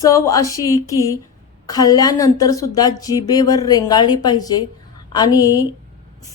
चव अशी की खाल्ल्यानंतरसुद्धा जिबेवर जिभेवर रेंगाळली पाहिजे. आणि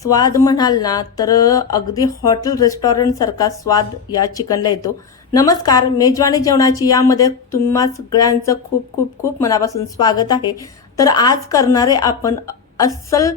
स्वाद म्हणाल ना तर अगदी हॉटेल रेस्टॉरंटसारखा स्वाद या चिकनला येतो. नमस्कार मेजवानी जेवणाची यामध्ये तुम्हा सगळ्यांचं खूप खूप खूप मनापासून स्वागत आहे. तर आज करणारे आपण अस्सल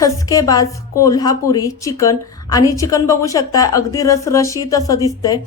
ठसकेबाज कोल्हापुरी चिकन. आणि चिकन बघू शकता अगदी रसरशीत असं दिसतंय.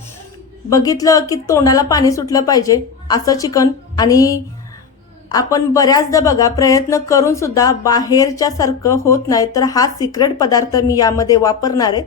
बघितलं की तोंडाला पाणी सुटलं पाहिजे. असं चिकन आणि आपण बऱ्याचदा बघा प्रयत्न करून सुद्धा बाहेरच्या सारखं होत नाही. तर हा सिक्रेट पदार्थ मी यामध्ये वापरणार आहे.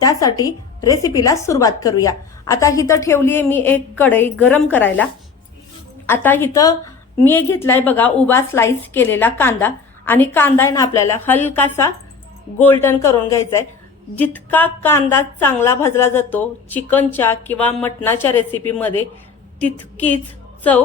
त्यासाठी रेसिपीला सुरुवात करूया. आता इथं ठेवली आहे मी एक कढई गरम करायला. आता इथं मी घेतलाय बघा उभा स्लाइस केलेला कांदा. आणि कांदा आहे ना आपल्याला हलकासा गोल्डन करून घ्यायचा आहे जितका कांदा चांगला भाजला जातो चिकनच्या किंवा मटणाच्या रेसिपीमध्ये तितकीच चव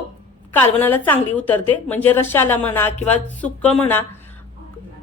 कालवणाला चांगली उतरते. म्हणजे रशाला म्हणा किंवा सुक्क म्हणा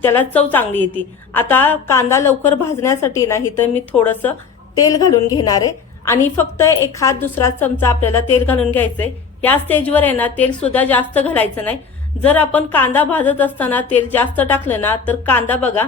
त्याला चव चांगली येते. आता कांदा लवकर भाजण्यासाठी नाही तर मी थोडंसं तेल घालून घेणार आहे. आणि फक्त एखाद दुसरा चमचा आपल्याला तेल घालून घ्यायचंय. या स्टेजवर आहे ना तेल सुद्धा जास्त घालायचं नाही. जर आपण कांदा भाजत असताना तेल जास्त टाकलं ना तर कांदा बघा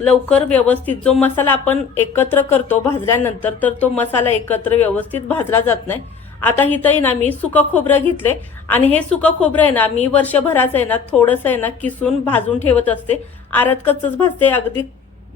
लवकर व्यवस्थित जो मसाला आपण एकत्र करतो भाजल्यानंतर तर तो मसाला एकत्र व्यवस्थित भाजला जात नाही. आता हिथंही ना मी सुकं खोबरं घेतले आणि हे सुकं खोबरं आहे ना मी वर्षभराचं आहे ना थोडंसं आहे ना किसून भाजून ठेवत असते. आरत कच्चच भाजते अगदी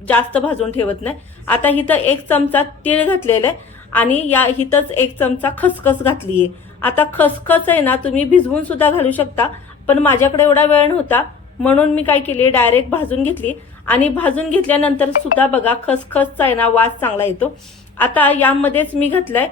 जास्त भाजून ठेवत नाही. आता हिथं एक चमचा तीळ घातलेलं आहे आणि या हिथंच एक चमचा खसखस घातली आहे आता खसखस आहे ना तुम्ही भिजवून सुद्धा घालू शकता पण माझ्याकडे एवढा वेळ नव्हता म्हणून मी काय केली डायरेक्ट भाजून घेतली आणि भाजून घेतल्यानंतर सुद्धा बघा खसखसचा आहे ना वास चांगला येतो. आता यामध्येच मी घातलाय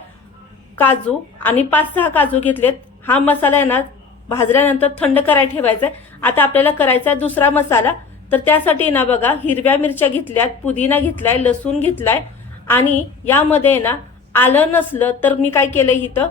काजू आणि पाच सहा काजू घेतलेत. हा मसाला आहे ना भाजल्यानंतर थंड करायला ठेवायचा आहे आता आपल्याला करायचा आहे दुसरा मसाला. तर त्यासाठी ना बघा हिरव्या मिरच्या घेतल्यात पुदिना घेतलाय लसूण घेतलाय. आणि यामध्ये आहे ना आलं नसलं तर मी काय केलं इथं?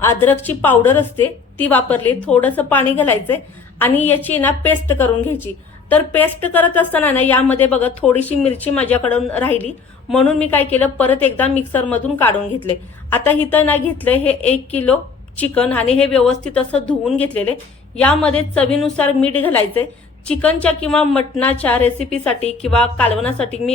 अद्रकची पावडर असते ती वापरली. थोडंसं पाणी घालायचंय. आणि याची ना पेस्ट करून घ्यायची. तर पेस्ट करत असताना ना यामध्ये बघा थोडीशी मिरची माझ्याकडून राहिली. म्हणून मी काय केलं परत एकदा मिक्सरमधून काढून घेतले. आता इथं ना घेतलं हे एक किलो चिकन आणि हे व्यवस्थित असं धुवून घेतलेले. यामध्ये चवीनुसार मीठ घालायचे चिकनच्या किंवा मटणाच्या रेसिपीसाठी किंवा कालवणासाठी मी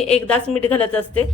एकदाच मीठ घालत असते.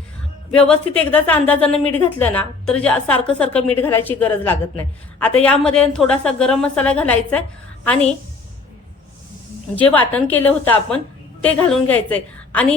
व्यवस्थित एकदाच अंदाजानं मीठ घातलं ना तर जे सारखं सारखं मीठ घालायची गरज लागत नाही. आता यामध्ये थोडासा गरम मसाला घालायचा आहे आणि जे वाटण केलं होतं आपण ते घालून घ्यायचंय. आणि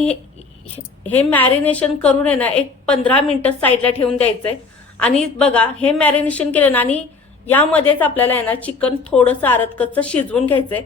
हे- हे मॅरिनेशन करून आहे ना एक पंधरा मिनटं साईडला ठेवून द्यायचंय. आणि बघा हे मॅरिनेशन केलं ना आणि यामध्येच आपल्याला आहे ना चिकन थोडंसं आरत कच्चं शिजवून घ्यायचंय.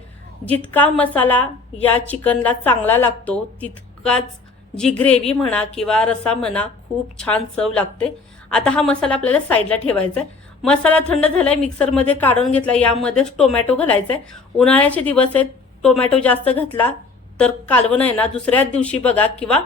जितका मसाला या चिकनला चांगला लागतो तितकाच जी ग्रेव्ही म्हणा किंवा रसा म्हणा खूप छान चव लागते. आता हा मसाला आपल्याला साईडला ठेवायचा आहे मसाला थंड झालाय मिक्सरमध्ये काढून घेतला यामध्येच टोमॅटो घालायचा आहे उन्हाळ्याचे दिवस आहेत टोमॅटो जास्त घातला तर कालवण आहे ना दुसऱ्याच दिवशी बघा किंवा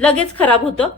लगेच खराब होतं.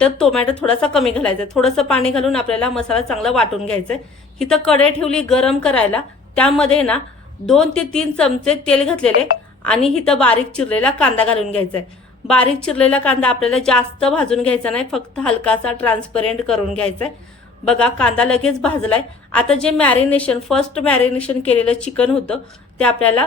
तर टोमॅटो थोडासा कमी घालायचा. आहे थोडंसं पाणी घालून आपल्याला मसाला चांगला वाटून घ्यायचा आहे इथं कढई ठेवली गरम करायला. त्यामध्ये ना दोन ते तीन चमचे तेल घातलेले आणि इथं बारीक चिरलेला कांदा घालून घ्यायचा आहे बारीक चिरलेला कांदा आपल्याला जास्त भाजून घ्यायचा नाही फक्त हलकासा ट्रान्सपरंट करून घ्यायचा आहे बघा कांदा लगेच भाजलाय. आता जे मॅरिनेशन फर्स्ट मॅरिनेशन केलेलं चिकन होतं ते आपल्याला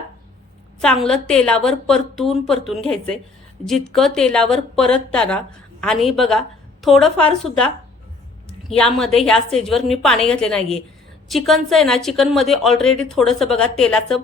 चांगलं तेलावर परतून परतून घ्यायचंय. जितकं तेलावर परतताना आणि बघा थोडंफार सुद्धा यामध्ये ह्या स्टेजवर मी पाणी घातले नाहीये. चिकनचं आहे ना चिकनमध्ये ऑलरेडी थोडंसं बघा तेलाचं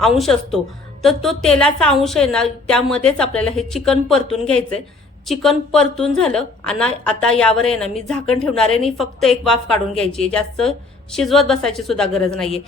अंश असतो. तर तो तेलाचा अंश आहे ना त्यामध्येच आपल्याला हे चिकन परतून घ्यायचंय. चिकन परतून झालं आणि आता यावर आहे ना मी झाकण ठेवणार आहे आणि फक्त एक वाफ काढून घ्यायची आहे. जास्त शिजवत बसायची सुद्धा गरज नाहीये.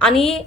आणि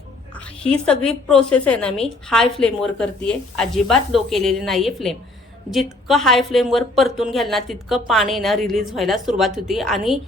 ही सगळी प्रोसेस आहे ना मी हाय फ्लेमवर करते अजिबात लो केलेली नाही आहे फ्लेम जितकं हाय फ्लेमवर परतून घ्याल ना तितकं पाणी ना रिलीज व्हायला सुरुवात होती. आणि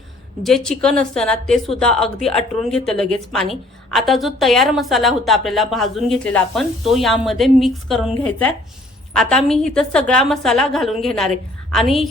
जे चिकन असतं ना ते सुद्धा अगदी अटरून घेतं लगेच पाणी. आता जो तयार मसाला होता आपल्याला भाजून घेतलेला आपण तो यामध्ये मिक्स करून घ्यायचा आहे. आता मी इथं सगळा मसाला घालून घेणार आहे. आणि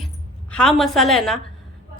हा मसाला आहे ना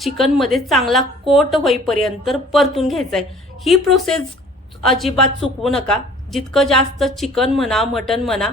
चिकनमध्ये चांगला कोट होईपर्यंत परतून घ्यायचा आहे. ही प्रोसेस अजिबात चुकवू नका. जितकं जास्त चिकन म्हणा मटन म्हणा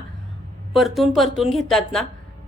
परतून परतून घेतात ना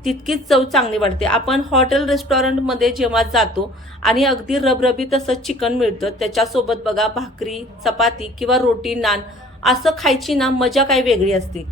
तितकीच चव चांगली वाटते आपण हॉटेल रेस्टॉरंटमध्ये जेव्हा जातो आणि अगदी रबरबीत असं चिकन मिळतं त्याच्यासोबत बघा भाकरी चपाती किंवा रोटी नान असं खायची ना मजा काही वेगळी असते.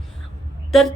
तर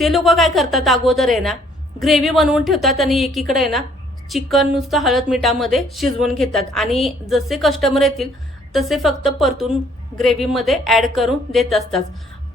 ते लोक काय करतात अगोदर आहे ना ग्रेव्ही बनवून ठेवतात आणि एकीकडे आहे ना चिकन नुसतं हळद मिठामध्ये शिजवून घेतात. आणि जसे कस्टमर येतील तसे फक्त परतून ग्रेव्हीमध्ये ॲड करून देत असतात.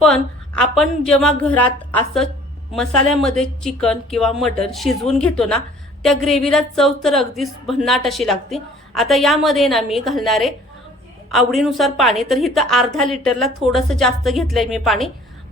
पण आपण जेव्हा घरात असं मसाल्यामध्ये चिकन किंवा मटण शिजवून घेतो ना त्या ग्रेव्हीला चव तर अगदीच भन्नाट अशी लागते. आता यामध्ये ना मी घालणारे आवडीनुसार पाणी तर इथं अर्धा लिटरला थोडंसं जास्त घेतलं आहे मी पाणी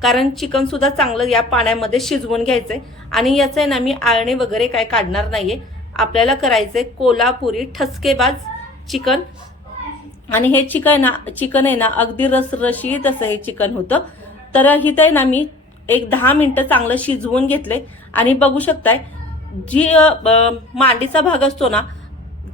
कारण चिकनसुद्धा चांगलं या पाण्यामध्ये शिजवून घ्यायचंय. आणि याचं आहे ना मी आळणी वगैरे काय काढणार नाही आहे आपल्याला करायचं आहे कोल्हापुरी ठसकेबाज चिकन आणि हे चिकन ना चिकन आहे ना अगदी रसरशीत असं हे चिकन होतं. तर इथं आहे ना मी एक दहा मिनटं चांगलं शिजवून घेतले आणि बघू शकताय जी ब- मांडीचा भाग असतो ना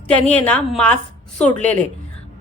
त्यांनी आहे ना मांस सोडलेले.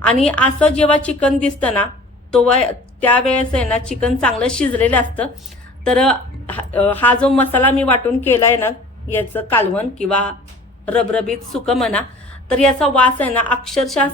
आणि असं जेव्हा चिकन दिसतं ना तो त्यावेळेस आहे ना चिकन चांगलं शिजलेलं असतं. तर हा हा जो मसाला मी वाटून केला आहे ना याचं कालवण किंवा रबरबीत सुकं म्हणा तर याचा वास आहे ना अक्षरशः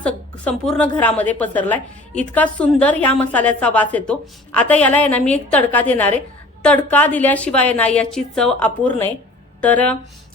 संपूर्ण घरामध्ये पसरलाय. इतका सुंदर या मसाल्याचा वास येतो. आता याला आहे ना मी एक तडका देणार आहे. तडका दिल्याशिवाय ना याची चव अपूर्ण आहे. तर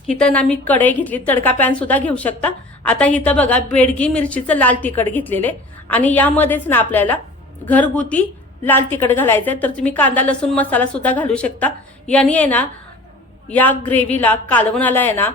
हिथं ना मी कढई घेतली. तडका पॅन सुद्धा घेऊ शकता. आता इथं बघा बेडगी मिरचीचं लाल तिखट घेतलेले आणि यामध्येच ना आपल्याला घरगुती लाल तिखट घालायचं आहे. तर तुम्ही कांदा लसूण मसाला सुद्धा घालू शकता. याने आहे ना या ग्रेव्हीला कालवणाला आहे ना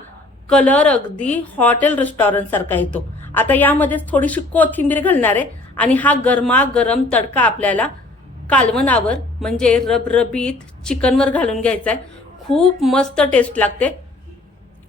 कलर अगदी हॉटेल रेस्टॉरंट सारखा येतो. आता यामध्येच थोडीशी कोथिंबीर घालणार आहे आणि हा गरमा गरम तडका आपल्याला कालवणावर म्हणजे रबरबीत चिकनवर घालून घ्यायचा आहे खूप मस्त टेस्ट लागते.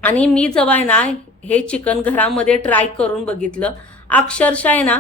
आणि मी जेव्हा आहे ना हे चिकन घरामध्ये ट्राय करून बघितलं अक्षरशः आहे ना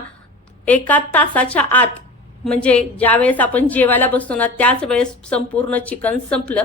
एका तासाच्या आत म्हणजे ज्या वेळेस आपण जेवायला बसतो ना त्याच वेळेस संपूर्ण चिकन संपलं.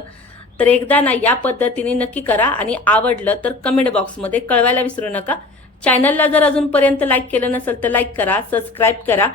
तर एकदा ना या पद्धतीने नक्की करा आणि आवडलं तर कमेंट बॉक्समध्ये कळवायला विसरू नका. चॅनलला जर अजूनपर्यंत लाईक केलं नसेल तर लाईक करा सबस्क्राईब करा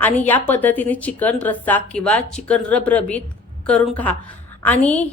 आणि या पद्धतीने चिकन रस्सा किंवा चिकन रबरबीत करून खा. आणि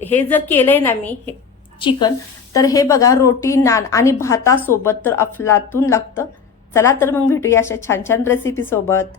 हे जर केलंय ना मी हे चिकन तर हे बघा रोटी नान आणि भातासोबत तर अफलातून लागतं. चला तर मग भेटूया अशा छान छान रेसिपीसोबत